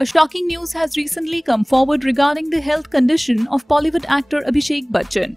A shocking news has recently come forward regarding the health condition of Bollywood actor Abhishek Bachchan.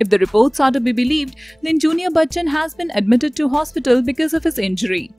If the reports are to be believed, then Junior Bachchan has been admitted to hospital because of his injury.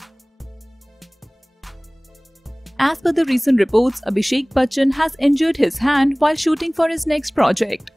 As per the recent reports, Abhishek Bachchan has injured his hand while shooting for his next project.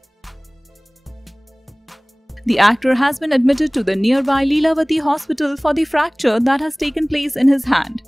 The actor has been admitted to the nearby Lilavati hospital for the fracture that has taken place in his hand.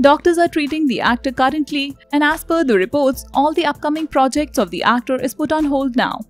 Doctors are treating the actor currently, and as per the reports, all the upcoming projects of the actor is put on hold now.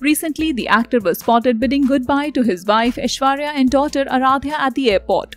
Recently, the actor was spotted bidding goodbye to his wife Aishwarya and daughter Aradhya at the airport.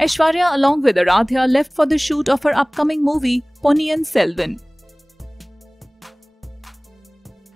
Aishwarya, along with Aradhya, left for the shoot of her upcoming movie Ponniyin Selvan.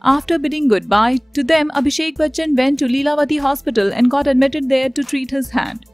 After bidding goodbye to them, Abhishek Bachchan went to Lilavati Hospital and got admitted there to treat his hand.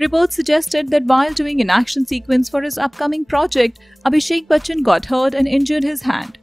Reports suggested that while doing an action sequence for his upcoming project, Abhishek Bachchan got hurt and injured his hand.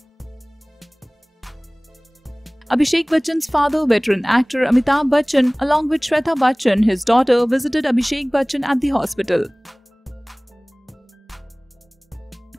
Abhishek Bachchan's father, veteran actor Amitabh Bachchan, along with Shweta Bachchan, his daughter, visited Abhishek Bachchan at the hospital.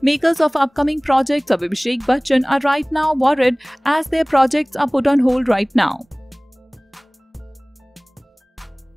Makers of upcoming projects of Abhishek Bachchan are right now worried as their projects are put on hold right now.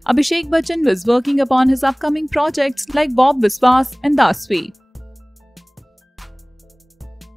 Abhishek Bachchan was working upon his upcoming projects like Bob Biswas and Dasvi.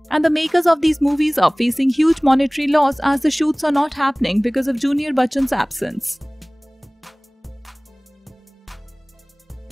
And the makers of these movies are facing huge monetary loss as the shoots are not happening because of Junior Bachchan's absence.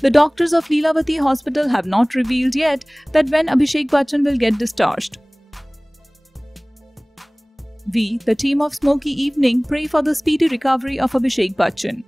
The doctors of Lilavati Hospital have not revealed yet that when Abhishek Bachchan will get discharged. We, the team of Smoky Evening, pray for the speedy recovery of Abhishek Bachchan.